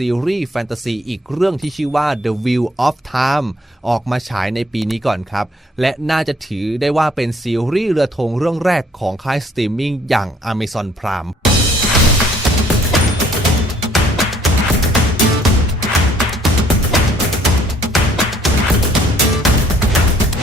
ซีรีส์แฟนตาซีอีกเรื่องที่ชื่อว่า The Wheel of Time ออกมาฉายในปีนี้ก่อนครับ และน่าจะถือได้ว่าเป็นซีรีส์เรือธงเรื่องแรกของค่ายสตรีมมิ่งอย่าง Amazon Prime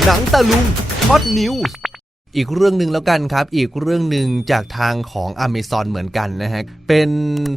หนังตะลุงฮอตนิวส์ อีกเรื่องหนึ่งแล้วกันครับ อีกเรื่องหนึ่งจากทางของ Amazon เหมือนกันนะฮะ เป็น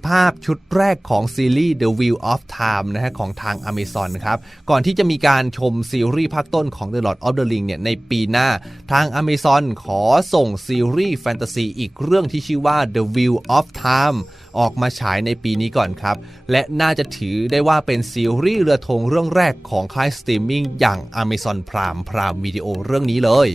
ภาพชุดแรกของซีรีส์ The Wheel of Time นะฮะของทาง Amazon ครับ ก่อนที่จะมีการชมซีรีส์ภาคต้นของ The Lord of the Ring เนี่ยในปีหน้า ทาง Amazon ขอส่งซีรีส์แฟนตาซีอีกเรื่องที่ชื่อว่า The Wheel of Time ออกมาฉายในปีนี้ก่อนครับ และน่าจะถือได้ว่าเป็นซีรีส์เรือธงเรื่องแรกของค่ายสตรีมมิ่งอย่าง Amazon Prime Prime Video เรื่องนี้เลย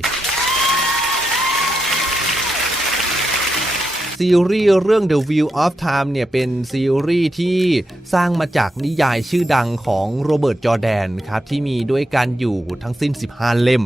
ซีรีส์เรื่อง The Wheel of Time เนี่ยเป็นซีรีส์ที่สร้างมาจากนิยายชื่อดังของโรเบิร์ตจอแดนครับที่มีด้วยกันอยู่ทั้งสิ้น 15 เล่ม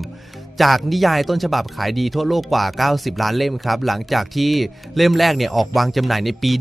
จากนิยายต้นฉบับขายดีทั่วโลกกว่า 90 ล้านเล่มครับ หลังจากที่เล่มแรกเนี่ยออกวางจำหน่ายในปี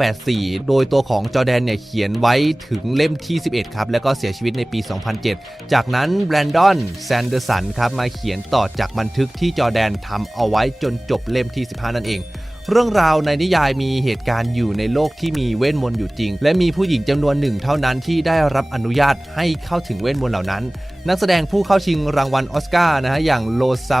1984 โดยตัวของจอแดนเนี่ยเขียนไว้ถึงเล่มที่ 11 ครับ แล้วก็เสียชีวิตในปี 2007 จากนั้นแบรนดอนแซนเดอร์สันครับมาเขียนต่อจากบันทึกที่จอแดนทำเอาไว้จนจบเล่มที่ 15 นั่นเอง เรื่องราวในนิยายมีเหตุการณ์อยู่ในโลกที่มีเวทมนต์อยู่จริง และมีผู้หญิงจำนวนหนึ่งเท่านั้นที่ได้รับอนุญาตให้เข้าถึงเวทมนต์เหล่านั้น นักแสดงผู้เข้าชิงรางวัลออสการ์นะฮะอย่างโลซา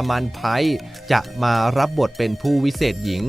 มันไพจะมารับบทเป็นผู้วิเศษหญิง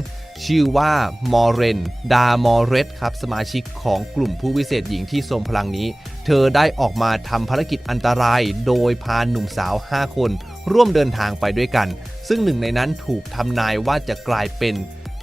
ชื่อว่ามอร์เรน ดามอร์เรตครับ สมาชิกของกลุ่มผู้วิเศษหญิงที่ทรงพลังนี้ เธอได้ออกมาทำภารกิจอันตราย โดยพาหนุ่มสาว 5 คน ร่วมเดินทางไปด้วยกัน ซึ่งหนึ่งในนั้นถูกทำนายว่าจะกลายเป็น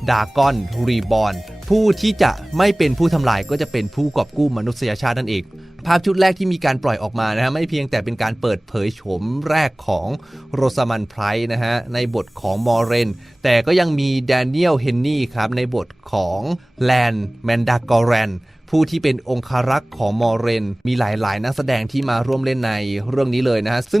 ดากอนรีบอนผู้ที่จะไม่เป็นผู้ทำลายก็จะเป็นผู้กอบกู้มนุษยชาตินั่นเอง ภาพชุดแรกที่มีการปล่อยออกมานะฮะไม่เพียงแต่เป็นการเปิดเผยโฉมแรกของโรซามันไพร์นะฮะในบทของมอร์เรน แต่ก็ยังมีแดเนียลเฮนนี่ครับในบทของแลนแมนดากอรน ผู้ที่เป็นองคารักษ์ของมอร์เรน มีหลายๆ นักแสดงที่มาร่วมเล่นในเรื่องนี้เลยนะฮะซึ่ง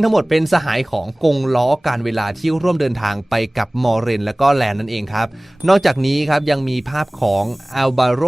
ทั้งหมดเป็นสหายของกงล้อการเวลาที่ร่วมเดินทางไปกับมอร์เรน และก็แลนนั่นเองครับ นอกจากนี้ครับยังมีภาพของอัลบาโร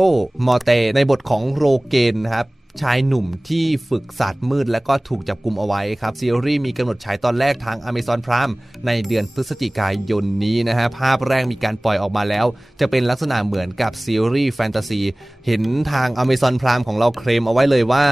มอเตในบทของโรเกนครับ ชายหนุ่มที่ฝึกศาสตร์มืดและก็ถูกจับกลุ่มเอาไว้ครับซีรีส์มีกำหนดฉายตอนแรกทาง Amazon Prime ในเดือนพฤศจิกายนนี้นะฮะภาพแรกมีการปล่อยออกมาแล้ว จะเป็นลักษณะเหมือนกับซีรีส์แฟนตาซีเห็นทาง Amazon Prime ของเราเคลมเอาไว้เลยว่า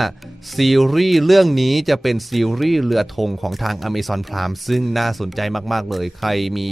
ซีรีส์เรื่องนี้จะเป็นซีรีส์เรือธงของทาง Amazon Prime ซึ่งน่าสนใจมาก ๆ เลย ใครมี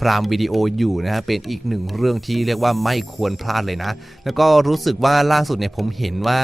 Prime Video อยู่นะฮะเป็นอีกหนึ่งเรื่องที่เรียกว่าไม่ควรพลาดเลยนะ แล้วก็รู้สึกว่าล่าสุดเนี่ยผมเห็นว่า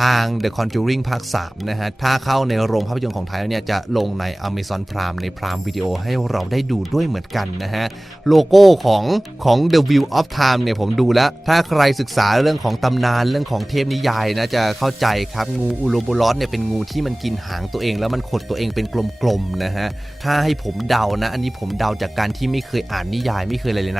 ทางาง The Conjuring ภาค 3 นะฮะ ถ้าเข้าในโรงภาพยนตร์ของไทยแล้วเนี่ย จะลงใน Amazon Prime ใน Prime Video ให้เราได้ดูด้วยเหมือนกันนะฮะ โลโก้ของของ The View of Time เนี่ยผมดูแล้ว ถ้าใครศึกษาเรื่องของตำนานเรื่องของเทพนิยายนะ จะเข้าใจครับ งูอูโรโบลอสเนี่ยเป็นงูที่มันกินหางตัวเอง แล้วมันขดตัวเองเป็นกลมๆนะฮะ ถ้าให้ผมเดานะ อันนี้ผมเดาจากการที่ไม่เคยอ่านนิยายไม่เคยอะไรเลย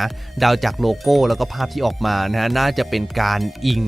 นะ เดาจากโลโก้แล้วก็ภาพที่ออกมานะฮะ น่าจะเป็นการอิง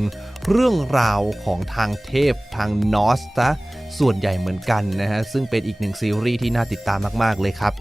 เรื่องราวของทางเทพทางนอสซะส่วนใหญ่เหมือนกันนะฮะ ซึ่งเป็นอีกหนึ่งซีรีส์ที่น่าติดตามมาก ๆ เลยครับ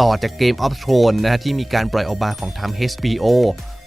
ต่อจาก Game of Thrones นะฮะที่มีการปล่อยออกมาของทาง HBO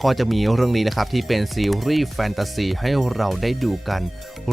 ก็จะมีเรื่องนี้นะครับที่เป็นซีรีส์แฟนตาซีให้เราได้ดูกัน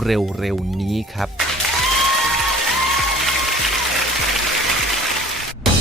เร็ว ๆ นี้ครับ